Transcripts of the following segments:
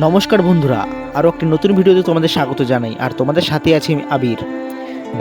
নমস্কার বন্ধুরা, আরও একটি নতুন ভিডিওতে তোমাদের স্বাগত জানাই, আর তোমাদের সাথে আছি আমি আবির।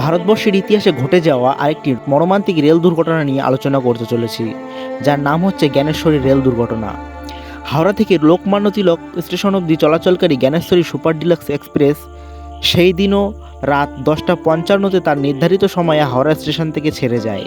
ভারতবর্ষের ইতিহাসে ঘটে যাওয়া আরেকটি মর্মান্তিক রেল দুর্ঘটনা নিয়ে আলোচনা করতে চলেছি, যার নাম হচ্ছে জ্ঞানেশ্বরী রেল দুর্ঘটনা। হাওড়া থেকে লোকমান্য তিলক স্টেশন অবধি চলাচলকারী জ্ঞানেশ্বরী সুপার ডিলাক্স এক্সপ্রেস, সেই দিনও রাত দশটা পঞ্চান্নতে তার নির্ধারিত সময়ে হাওড়া স্টেশন থেকে ছেড়ে যায়।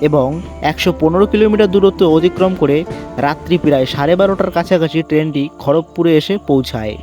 এবং একশো পনেরো কিলোমিটার দূরত্ব অতিক্রম করে রাত্রি প্রায় সাড়ে বারোটার কাছাকাছি ট্রেনটি খড়গপুরে এসে পৌঁছায়।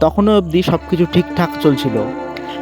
তখনও অবধি সব কিছু ঠিকঠাক চলছিল।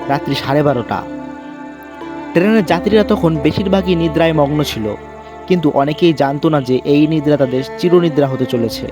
রাত্রি সাড়ে বারোটা। ট্রেনের যাত্রীরা তখন বেশিরভাগই নিদ্রায় মগ্ন ছিল, কিন্তু অনেকেই জানতো না যে এই নিদ্রা তাদের চিরনিদ্রা হতে চলেছে।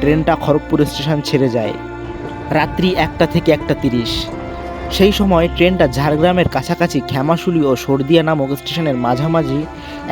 ট্রেনটা খড়গপুর স্টেশন ছেড়ে যায়। রাত্রি একটা থেকে একটা তিরিশ। সেই সময় ট্রেনটা ঝাড়গ্রামের কাছাকাছি ক্ষেমাশুলি ও সর্দিয়া নামক স্টেশনের মাঝামাঝি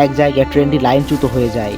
এক জায়গায় ট্রেনটি লাইনচ্যুত হয়ে যায়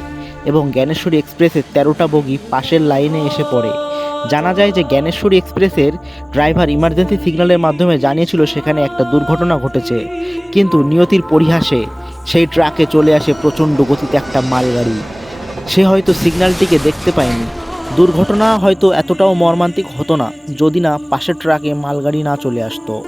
এবং জ্ঞানেশ্বরী এক্সপ্রেসের তেরোটা বগি পাশের লাইনে এসে পড়ে। জানা যায় যে জ্ঞানেশ্বরী এক্সপ্রেসের ড্রাইভার ইমার্জেন্সি সিগন্যালের মাধ্যমে জানিয়েছিল সেখানে একটা দুর্ঘটনা ঘটেছে, কিন্তু নিয়তির পরিহাসে সেই ট্রাকে চলে আসে প্রচণ্ড গতিতে একটা মালগাড়ি। সে হয়তো সিগন্যালটিকে দেখতে পায়নি। দুর্ঘটনা হয়তো এতটাও মর্মান্তিক হতো না যদি না পাশের ট্রাকে মালগাড়ি না চলে আসতো।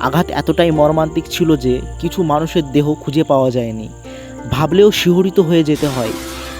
আঘাত এতটাই মর্মান্তিক ছিল যে কিছু মানুষের দেহ খুঁজে পাওয়া যায়নি। ভাবলেও শিহরিত হয়ে যেতে হয়।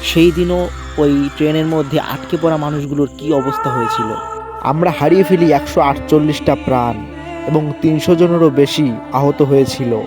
সেই দিনও ওই ট্রেনের মধ্যে আটকে পড়া মানুষগুলোর কি অবস্থা হয়েছিল? আমরা হারিয়ে ফেলি একশো আটচল্লিশটা প্রাণ এবং তিনশো জনেরও বেশি আহত হয়েছিল।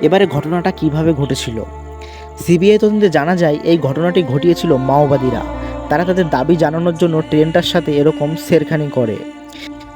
এবারে ঘটনাটা কীভাবে ঘটেছিল? সিবিআই তদন্তে জানা যায় এই ঘটনাটি ঘটিয়েছিল মাওবাদীরা। তারা তাদের দাবি জানানোর জন্য ট্রেনটার সাথে এরকম সেরখানি করে।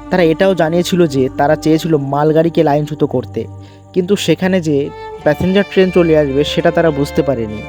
তারা এটাও জানিয়েছিল যে তারা চেয়েছিল মালগাড়িকে লাইনচ্যুত করতে। কিন্তু সেখানে যে প্যাসেঞ্জার ট্রেন চলে আসবে সেটা তারা বুঝতে পারেনি।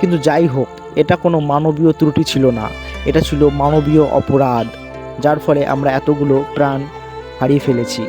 কিন্তু যাই হোক, এটা কোনো মানবীয় ত্রুটি ছিল না। এটা ছিল মানবীয় অপরাধ, যার ফলে আমরা এতগুলো প্রাণ হারিয়ে ফেলেছি।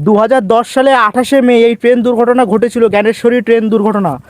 দু হাজার দশ সালে আঠাশে মে এই ট্রেন দুর্ঘটনা ঘটেছিল, জ্ঞানেশ্বরী ট্রেন দুর্ঘটনা।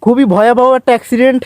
খুবই ভয়াবহ একটা অ্যাক্সিডেন্ট।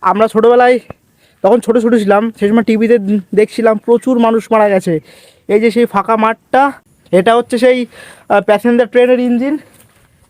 আমরা ছোটোবেলায় তখন ছোটো ছোটো ছিলাম, সেই সময় টিভিতে দেখছিলাম প্রচুর মানুষ মারা গেছে। এই যে সেই ফাঁকা মাঠটা, এটা হচ্ছে সেই প্যাসেঞ্জার ট্রেনের ইঞ্জিন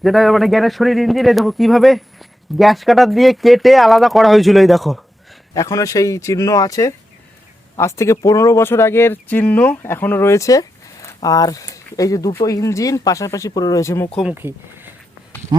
যেটা মানে জ্ঞানেশ্বরীর ইঞ্জিন এই দেখো কীভাবে গ্যাস কাটার দিয়ে কেটে আলাদা করা হয়েছিল, এই দেখো। এখনও সেই চিহ্ন আছে। আজ থেকে পনেরো বছর আগের চিহ্ন এখনও রয়েছে। আর এই যে দুটো ইঞ্জিন পাশাপাশি পড়ে রয়েছে মুখোমুখি।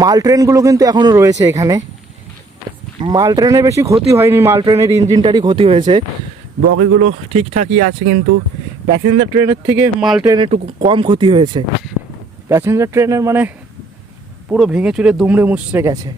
মাল ট্রেনগুলো কিন্তু এখনও রয়েছে এখানে। মাল ট্রেনের বেশি ক্ষতি হয়নি মাল ট্রেনের ইঞ্জিনটারই ক্ষতি হয়েছে। বগিগুলো ঠিকঠাকই আছে কিন্তু প্যাসেঞ্জার ট্রেনের থেকে মাল ট্রেনের একটু কম ক্ষতি হয়েছে। প্যাসেঞ্জার ট্রেনের মানে পুরো ভেঙে চুরে দুমড়ে মুচড়ে গেছে।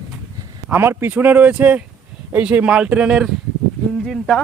আমার পিছনে রয়েছে এই সেই মাল ট্রেনের ইঞ্জিনটা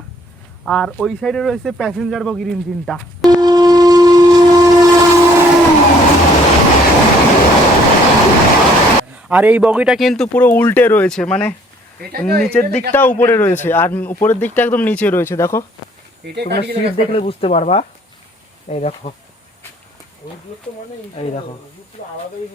আর ওই সাইডে রয়েছে প্যাসেঞ্জার বগির ইঞ্জিনটা। আর এই বগিটা কিন্তু পুরো উল্টে রয়েছে মানে নিচের দিকটা উপরে রয়েছে আর উপরের দিকটা একদম নিচে রয়েছে দেখো। তোমরা সিট দেখলে বুঝতে পারবা। এই দেখো। এই দেখো।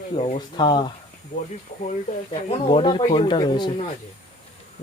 কি অবস্থা। বডির খোলটা রয়েছে।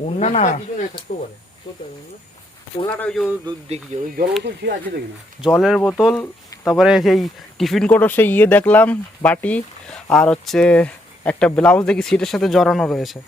উন্না না। জলের বোতল তারপরে সেই টিফিন কোটোর সেই ইয়ে দেখলাম বাটি আর হচ্ছে একটা ব্লাউজ দেখি সিটের সাথে জড়ানো রয়েছে।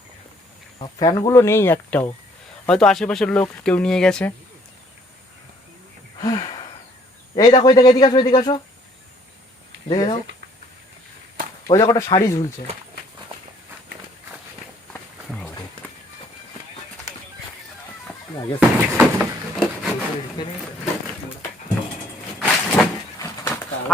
ফ্যানগুলো নেই একটাও। হয়তো আশেপাশের লোক কেউ নিয়ে গেছে। এই দেখো ওই দেখো, এদিকে আসো এদিকে আসো। দেখে যাও ওই দেখো, একটা শাড়ি ঝুলছে।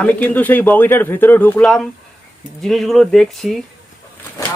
আমি কিন্তু সেই বগিটার ভেতরে ঢুকলাম, জিনিসগুলো দেখছি।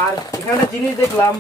আর এখানে জিনিস দেখলাম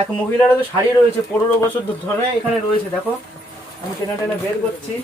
এক মহিলার তো শাড়ি রয়েছে পনেরো বছর ধরে এখানে রয়েছে দেখো। আমি টেনে টেনে বের করছি।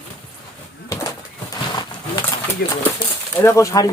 এই দেখো শাড়ি।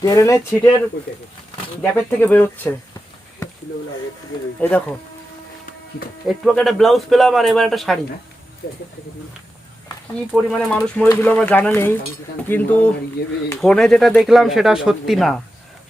ট্রেনের ছিটের গ্যাপের থেকে বেরোচ্ছে। এই দেখো। একটু আগে একটা ব্লাউজ পেলাম আর এবার একটা শাড়ি। কি পরিমাণে মানুষ মরেছিল আমার জানা নেই কিন্তু ফোনে যেটা দেখলাম সেটা সত্যি না।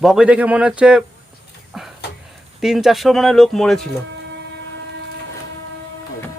বগি দেখে মনে হচ্ছে তিন চারশো মানে লোক মরেছিল।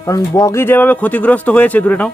কারণ বগি যেভাবে ক্ষতিগ্রস্ত হয়েছে দূরে নাও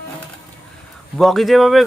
বগি যেভাবে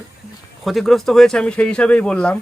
ক্ষতিগ্রস্ত হয়েছে আমি সেই হিসাবেই বললাম।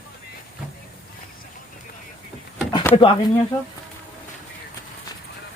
একটু আগে নিয়ে আসো।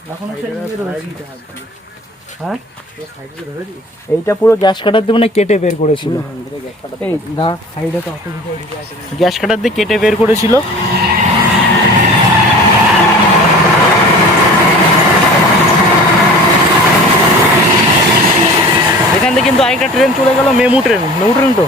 ইয়ে। হ্যাঁ? এইটা পুরো গ্যাস কাটার দিয়ে মানে কেটে বের করেছিল। এই না সাইডে তো গ্যাস কাটার দিয়ে কেটে বের করেছিল। এখান থেকে কিন্তু আরেকটা ট্রেন চলে গেল মেমু ট্রেন মেমু ট্রেন তো?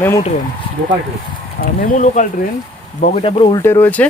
মেমু ট্রেন লোকাল ট্রেন আর মেমু লোকাল ট্রেন বগিটা পুরো উল্টে রয়েছে।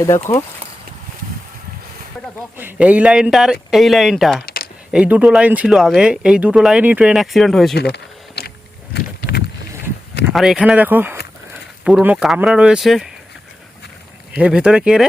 এ দেখো। এই লাইনটার এই লাইনটা। এই দুটো লাইন ছিল আগে। এই দুটো লাইনই ট্রেন অ্যাক্সিডেন্ট হয়েছিল। আর এখানে দেখো পুরনো কামরা রয়েছে। হে ভেতরে কে রে?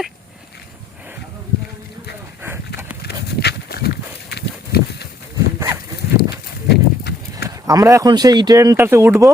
আমরা এখন সেই ট্রেনটাতে উঠবো।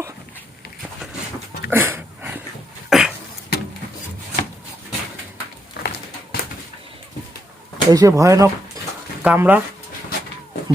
এই যে ভয়ানক কামরা,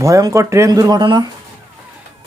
ভয়ঙ্কর ট্রেন দুর্ঘটনা,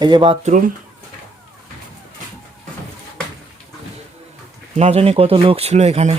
এই যে বাথরুম। না জানি কত লোক ছিল এখানে।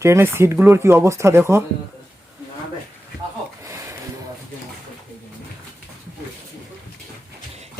ট্রেনের সিটগুলোর কি অবস্থা দেখো।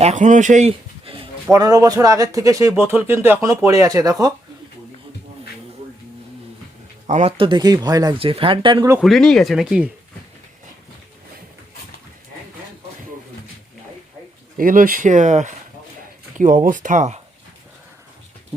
এখনও সেই পনেরো বছর আগের থেকে সেই বোতল কিন্তু এখনও পড়ে আছে, দেখো। আমার তো দেখেই ভয় লাগছে। ফ্যান ট্যানগুলো খুলে নিয়ে গেছে নাকি? এগুলো কি অবস্থা?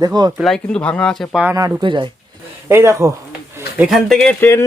দেখো, প্লাই কিন্তু ভাঙা আছে, পা না ঢুকে যায়। এই দেখো, এখান থেকে ট্রেন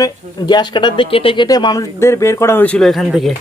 গ্যাস কাটার দিয়ে কেটে কেটে মানুষদের বের করা হয়েছিল এখান থেকে।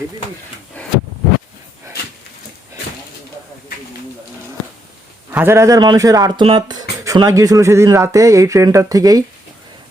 হাজার হাজার মানুষের আর্তনাদ শোনা গিয়েছিল সেদিন রাতে, এই ট্রেনটার থেকেই।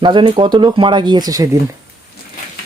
না জানি কত লোক মারা গিয়েছে সেদিন।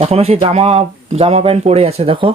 এখনও সেই জামা জামা প্যান্ট পরে আছে, দেখো।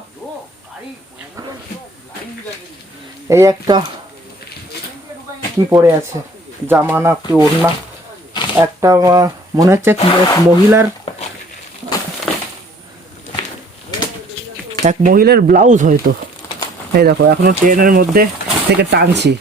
এই একটা কি পরে আছে? জামা না কি ওড়না? একটা, মনে হচ্ছে মহিলার, এক মহিলার ব্লাউজ হয়তো। এই দেখো, এখনও ট্রেনের মধ্যে থেকে টানছি।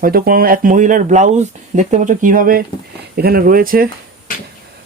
হয়তো কোনো এক মহিলার ব্লাউজ দেখতে পাচ্ছ কীভাবে এখানে রয়েছে।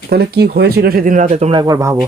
তাহলে কি হয়েছিল সেদিন রাতে তোমরা একবার ভাবো।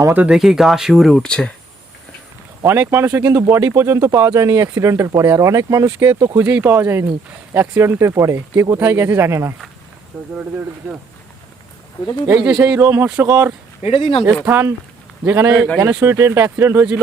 আমার তো দেখি গা শিউরে উঠছে। অনেক মানুষের কিন্তু বডি পর্যন্ত পাওয়া যায়নি অ্যাক্সিডেন্টের পরে আর অনেক মানুষকে তো খুঁজেই পাওয়া যায়নি অ্যাক্সিডেন্টের পরে। কে কোথায় গেছে জানে না। এই যে সেই রোম হর্ষকর এটা দিন নাম স্থান যেখানে জ্ঞানেশ্বরী ট্রেনটা অ্যাক্সিডেন্ট হয়েছিল।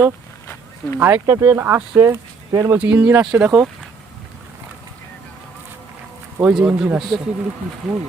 আরেকটা ট্রেন আসছে ট্রেন বলছি ইঞ্জিন আসছে দেখো। ওই যে ইঞ্জিন আসছে। কি ফুল?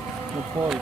ফল।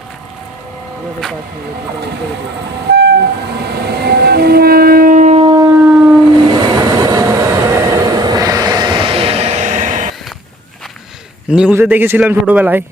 নিউজে দেখেছিলাম ছোটোবেলায়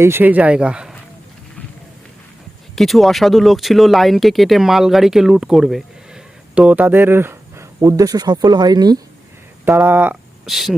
এই সেই জায়গা। কিছু অসাধু লোক ছিল লাইনকে কেটে মালগাড়িকে লুট করবে। তো তাদের উদ্দেশ্য সফল হয়নি। তারা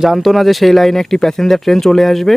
জানতো না যে সেই লাইনে একটি প্যাসেঞ্জার ট্রেন চলে আসবে।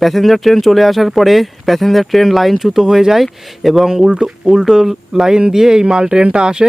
প্যাসেঞ্জার ট্রেন চলে আসার পরে প্যাসেঞ্জার ট্রেন লাইনচ্যুত হয়ে যায় এবং উল্টো উল্টো লাইন দিয়ে এই মাল ট্রেনটা আসে।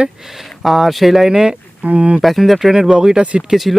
আর সেই লাইনে প্যাসেঞ্জার ট্রেনের বগিটা ছিটকে ছিল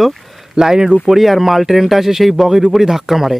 লাইনের উপরই আর মাল ট্রেনটা আসে সেই বগির উপরই ধাক্কা মারে।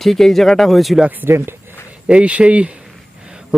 ঠিক এই জায়গাটা হয়েছিল অ্যাক্সিডেন্ট এই সেই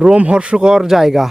রোম হর্ষকর জায়গা।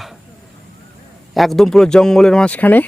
একদম পুরো জঙ্গলের মাঝখানে।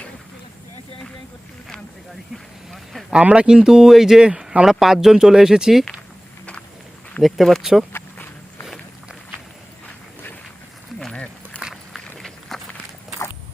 আমরা কিন্তু এই যে আমরা পাঁচজন চলে এসেছি। দেখতে পাচ্ছ?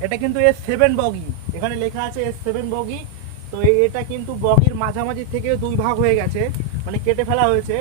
এটা কিন্তু এস সেভেন বগি। এখানে লেখা আছে এস সেভেন বগি। তো এটা কিন্তু বগির মাঝামাঝি থেকে দুই ভাগ হয়ে গেছে মানে কেটে ফেলা হয়েছে।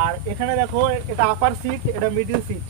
আর এখানে দেখো, এটা আপার সিট এটা মিডিল সিট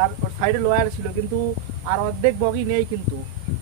আর ওর সাইডে লোয়ার ছিল, কিন্তু আর অর্ধেক বগি নেই কিন্তু।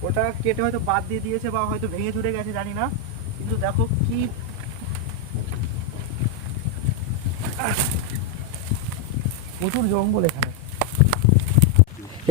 ওটা কেটে হয়তো বাদ দিয়ে দিয়েছে বা হয়তো ভেঙে চুরে গেছে, জানি না। কিন্তু দেখো কি প্রচুর জঙ্গল এখানে।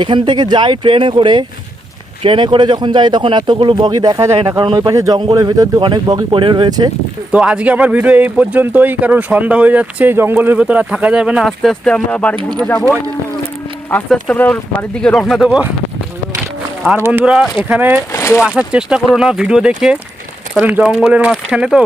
এখান থেকে যাই ট্রেনে করে ট্রেনে করে যখন যাই তখন এতগুলো বগি দেখা যায় না, কারণ ওই পাশে জঙ্গলের ভিতর দিয়ে অনেক বগি পড়ে রয়েছে। তো আজকে আমার ভিডিও এই পর্যন্তই, কারণ সন্ধ্যা হয়ে যাচ্ছে, জঙ্গলের ভেতর আর থাকা যাবে না। আস্তে আস্তে আমরা বাড়ির দিকে যাব। আস্তে আস্তে আমরা বাড়ির দিকে রওনা দেবো। আর বন্ধুরা, এখানে কেউ আসার চেষ্টা করো না, ভিডিও দেখে। কারণ জঙ্গলের মাঝখানে তো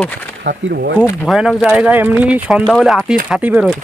হাতির ভয়। খুব ভয়ানক জায়গা এমনি সন্ধ্যা হলে হাতি হাতি বেরোয়।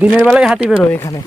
দিনের বেলায় হাতি বেরোয় এখানে।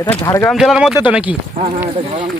এটা ঝাড়গ্রাম জেলার মধ্যে তো নাকি? হ্যাঁ হ্যাঁ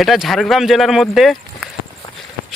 এটা ঝাড়গ্রাম। জেলার মধ্যে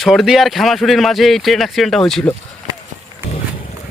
সর্দি আর খেমাশুড়ির মাঝে এই ট্রেন অ্যাক্সিডেন্টটা হয়েছিল।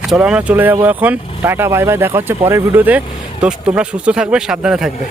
চলো আমরা চলে যাব এখন। টাটা বাই বাই দেখা হচ্ছে পরের ভিডিওতে। তো তোমরা সুস্থ থাকবে সাবধানে থাকবে।